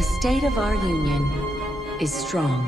seed of our union is strong.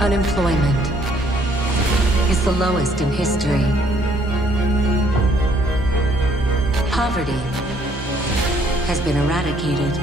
Unemployment is the lowest in history. Poverty has been eradicated.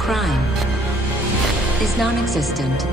Crime is non-existent.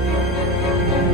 Let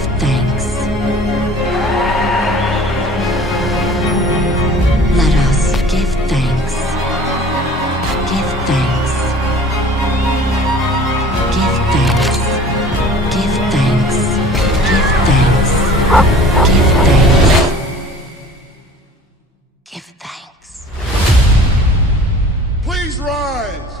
Please rise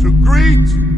to greet.